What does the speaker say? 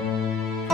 Música